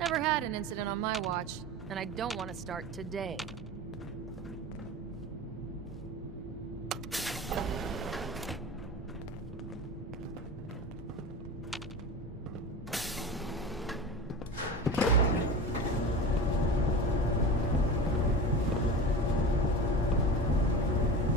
Never had an incident on my watch, and I don't want to start today.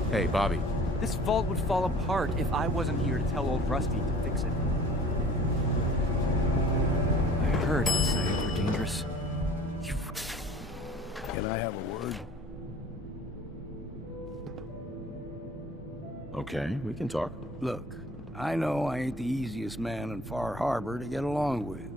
Hey, Bobby. This vault would fall apart if I wasn't here to tell old Rusty to fix it. I heard outsiders I have a word? Okay, we can talk. Look, I know I ain't the easiest man in Far Harbor to get along with.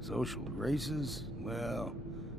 Social graces? Well,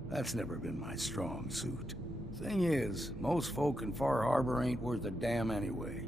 that's never been my strong suit. Thing is, most folk in Far Harbor ain't worth a damn anyway.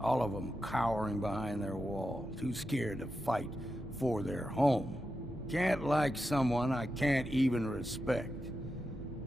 All of them cowering behind their wall, too scared to fight for their home. Can't like someone I can't even respect.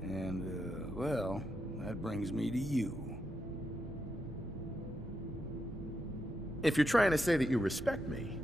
And, uh, well, that brings me to you. If you're trying to say that you respect me,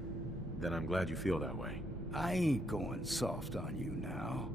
then I'm glad you feel that way. I ain't going soft on you now.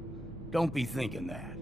Don't be thinking that.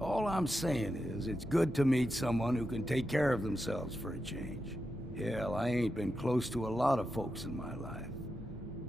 All I'm saying is, it's good to meet someone who can take care of themselves for a change. Hell, I ain't been close to a lot of folks in my life.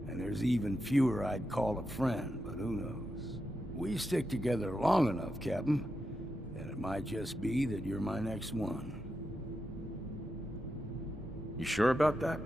And there's even fewer I'd call a friend, but who knows? We stick together long enough, Captain, it might just be that you're my next one. You sure about that?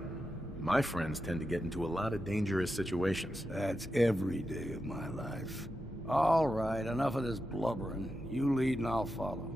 My friends tend to get into a lot of dangerous situations. That's every day of my life. All right, enough of this blubbering. You lead and I'll follow.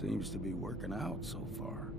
Seems to be working out so far.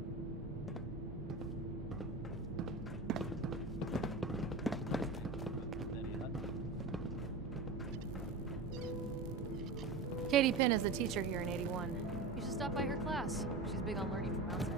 Katie Pinn is the teacher here in 81. You should stop by her class. She's big on learning from outsiders.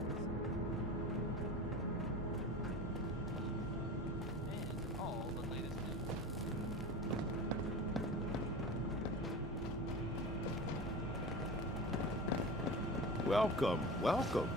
Welcome, welcome.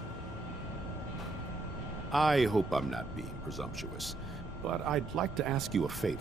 I hope I'm not being presumptuous, but I'd like to ask you a favor.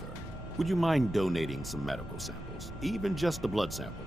Would you mind donating some medical samples, even just a blood sample?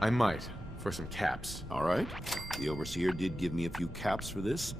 I might, for some caps. All right. The Overseer did give me a few caps for this.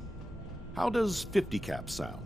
How does 50 caps sound?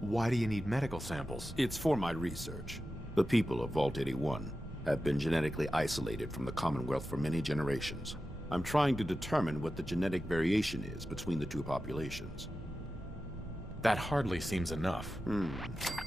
Why do you need medical samples? It's for my research. The people of Vault 81 have been genetically isolated from the Commonwealth for many generations. I'm trying to determine what the genetic variation is between the two populations. That hardly seems enough. Hmm.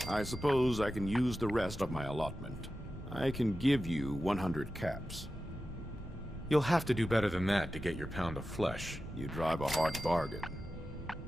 I suppose I can use the rest of my allotment. I can give you 100 caps. You'll have to do better than that to get your pound of flesh. You drive a hard bargain.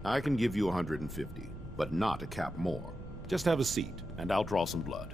I can give you 150, but not a cap more. Just have a seat, and I'll draw some blood.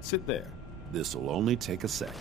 Sit there. This'll only take a sec.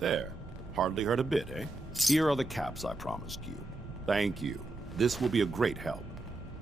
There. Hardly hurt a bit, eh? Here are the caps I promised you. Thank you. This will be a great help.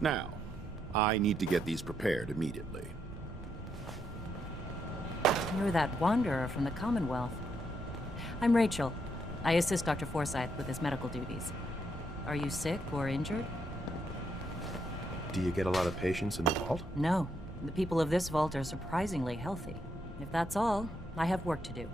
Now, I need to get these prepared immediately. You're that wanderer from the Commonwealth. I'm Rachel. I assist Dr. Forsythe with his medical duties. Are you sick or injured? Do you get a lot of patients in the vault? No. The people of this vault are surprisingly healthy. If that's all, I have work to do.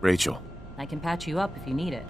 Rachel. I can patch you up if you need it.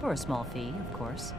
For a small fee, of course.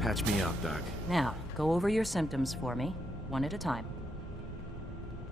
Patch me up, Doc. Now, go over your symptoms for me, one at a time.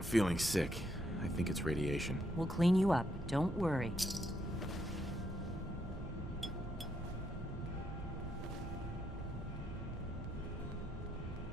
Feeling sick. I think it's radiation. We'll clean you up. Don't worry.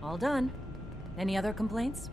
All done. Any other complaints?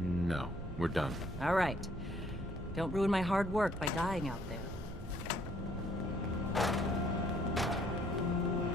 No, we're done. All right. Don't ruin my hard work by dying out there.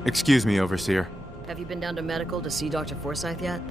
Excuse me, Overseer. Have you been down to medical to see Dr. Forsythe yet?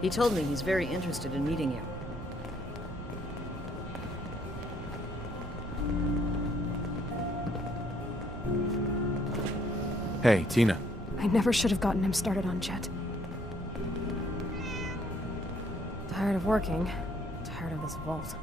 He told me he's very interested in meeting you. Hey, Tina. I never should have gotten him started on Jet. Tired of working. Tired of this vault.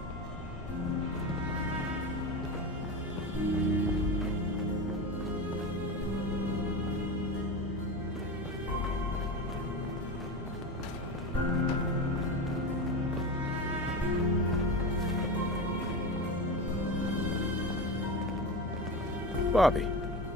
Bobby,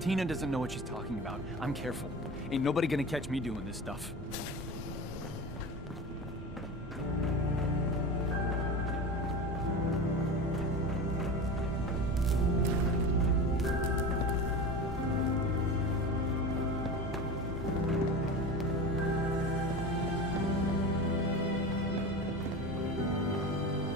Tina doesn't know what she's talking about. I'm careful. Ain't nobody gonna catch me doing this stuff.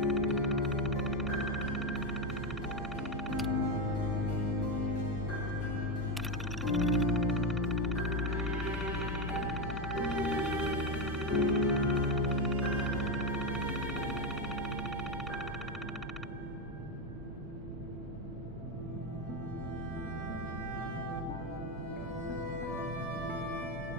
Away with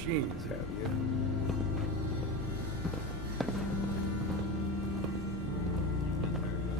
machines, have you?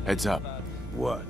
heads up. What?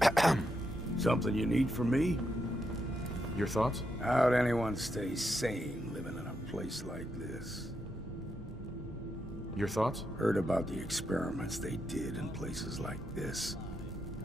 Something you need from me? Your thoughts? How'd anyone stay sane living in a place like this? Your thoughts? Heard about the experiments they did in places like this.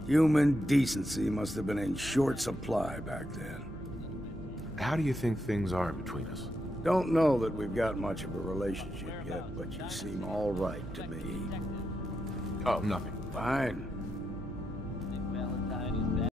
Human decency must have been in short supply back then. How do you think things are between us? Don't know that we've got much of a relationship yet, but you seem all right to me. Oh, nothing. Fine.